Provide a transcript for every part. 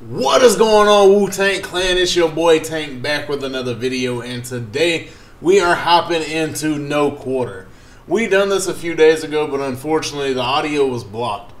What is going on, Wu Tank Clan? It's your boy Tank back with another video, and today we are hopping into No Quarter. We done this a few days ago, but unfortunately the audio was blocked.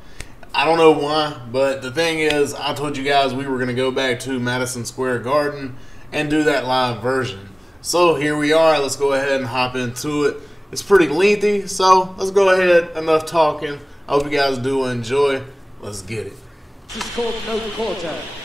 I don't know why, but the thing is, I told you guys we were going to go back to Madison Square Garden and do that live version. So here we are. Let's go ahead and hop into it. It's pretty lengthy, so let's go ahead. Enough talking. I hope you guys do enjoy. Let's get it. This is called No Quarter.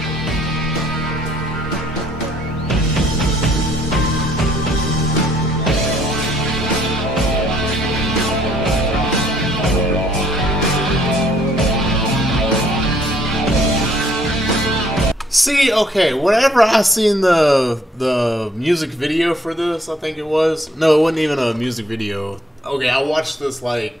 Okay, whenever I seen the the music video for this, I think it was. No, it wasn't even a music video. Okay, I watched this like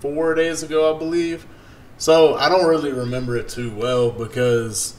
four days ago, I believe. So I don't really remember it too well because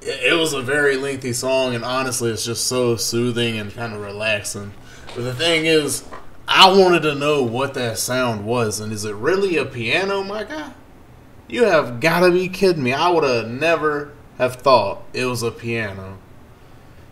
it, it was a very lengthy song, and honestly, it's just so soothing and kind of relaxing. But the thing is, I wanted to know what that sound was, and is it really a piano, my guy? You have got to be kidding me! I would have never have thought it was a piano.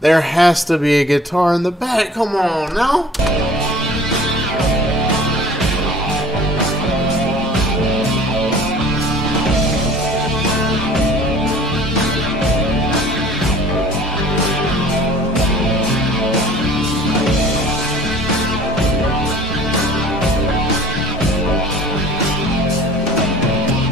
There has to be a guitar in the back. Come on now.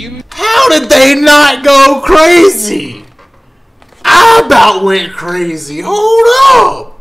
You How did they not go crazy? I about went crazy. Hold up.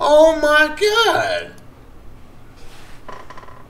Oh my god.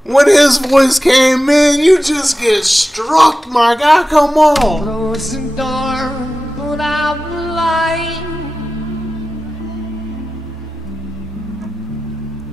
When his voice came in, you just get struck, my guy. Come on. close the door, out the light.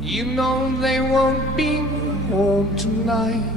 You know they won't be home tonight.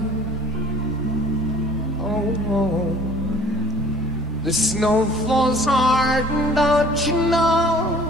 Oh, oh. the snow falls hard, don't you know?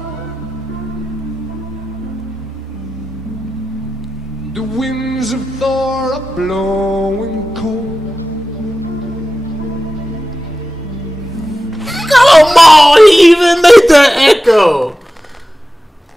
The winds of Thor are blowing cold. Come on, he even made the echo.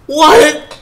What?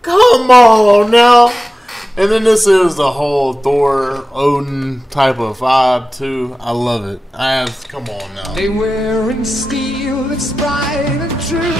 Come on now. And then this is the whole Thor Odin type of vibe too. I love it. I have come on now. They wearing steel that's bright and true.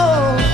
Oh,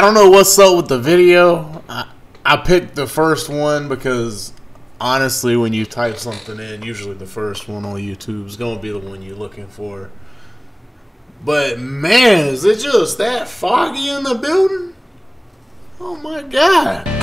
I don't know what's up with the video. I, I picked the first one because honestly, when you type something in, usually the first one on YouTube is going to be the one you're looking for. But man, is it just that foggy in the building? Oh my god. Whoa,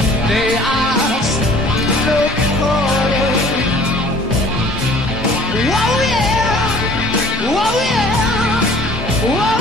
yeah. Whoa, yeah. Whoa,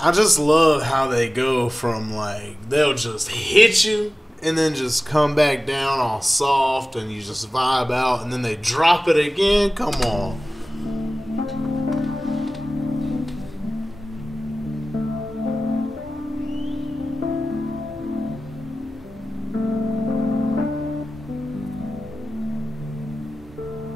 I just love how they go from like they'll just hit you and then just come back down all soft and you just vibe out and then they drop it again. Come on.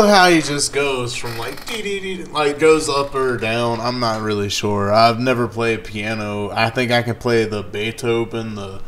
love how he just goes from like dee, dee, dee, like goes up or down. I'm not really sure. I've never played piano. I think I can play the Beethoven, the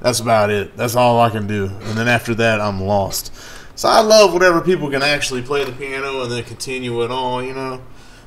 that's about it. That's all I can do. And then after that, I'm lost. So I love whenever people can actually play the piano and then continue it all, you know.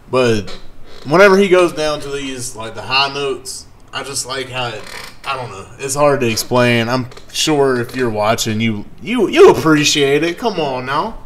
But whenever he goes down to these like the high notes, I just like how it I don't know. It's hard to explain. I'm sure if you're watching, you you you appreciate it. Come on now.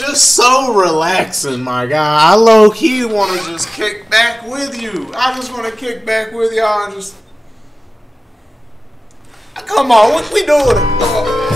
Just so relaxing, my guy. I low key want to just kick back with you. I just want to kick back with y'all and just. Come on, what we doing?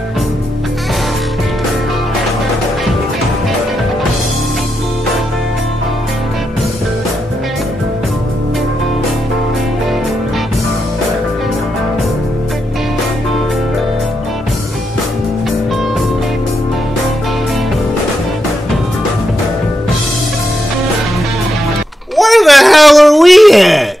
The hell are we at?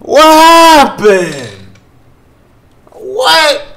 What happened? What?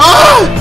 Ah!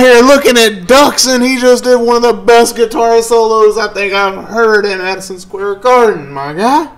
Out here looking at ducks, and he just did one of the best guitar solos I think I've heard in Madison Square Garden, my guy.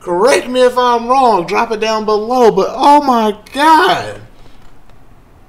Correct me if I'm wrong. Drop it down below. But oh my god.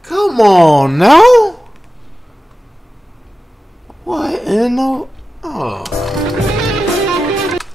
Come on now. What in the. Oh.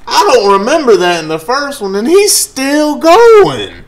I don't remember that in the first one, and he's still going.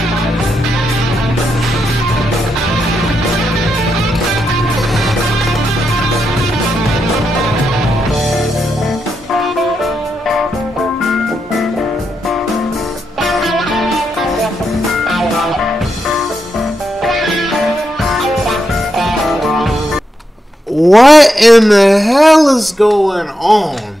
In the hell is going on?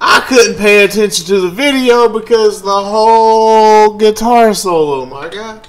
I couldn't pay attention to the video because the whole guitar solo, my God.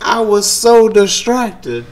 I was so distracted.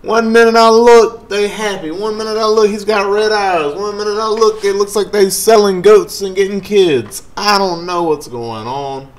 One minute I look, they happy. One minute I look, he's got red eyes. One minute I look, it looks like they selling goats and getting kids. I don't know what's going on.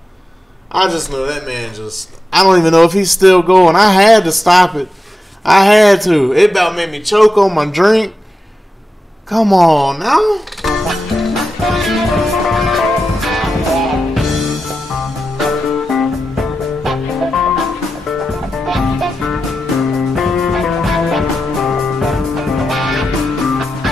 I just know that man just. I don't even know if he's still going. I had to stop it. I had to. It about made me choke on my drink. Come on now.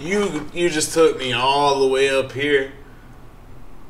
You you just took me all the way up here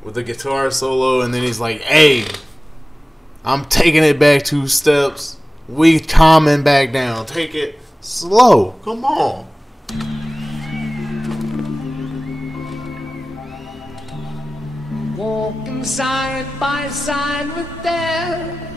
with the guitar solo, and then he's like, "Hey, I'm taking it back two steps. We calming back down. Take it slow. Come on." Walking side by side with death.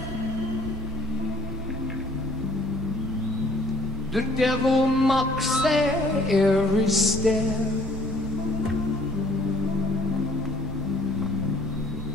The devil mocks their every step.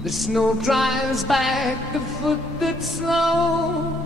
The snow drives back the foot that's slow.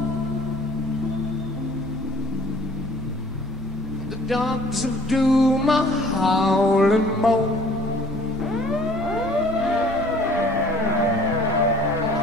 The dogs of doom are howling more.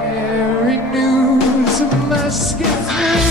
Carry news of musket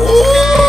Woo!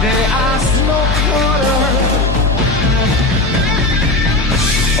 They ask no quarter.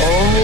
Oh,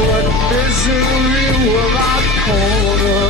what misery quarter.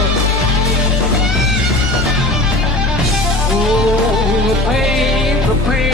Oh, the pain, the pain.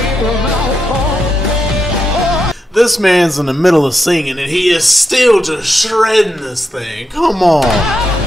This man's in the middle of singing and he is still just shredding this thing. Come on.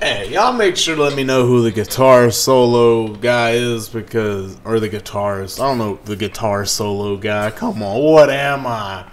Hey, y'all make sure to let me know who the guitar solo guy is because, or the guitarist. I don't know the guitar solo guy. Come on, what am I?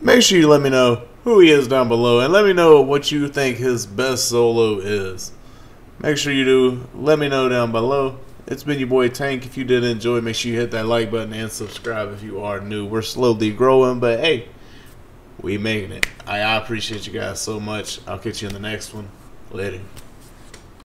Make sure you let me know who he is down below and let me know what you think his best solo is. Make sure you do let me know down below. It's been your boy Tank. If you did enjoy, make sure you hit that like button and subscribe if you are new. We're slowly growing, but hey, we making it. I, I appreciate you guys so much. I'll catch you in the next one. Later.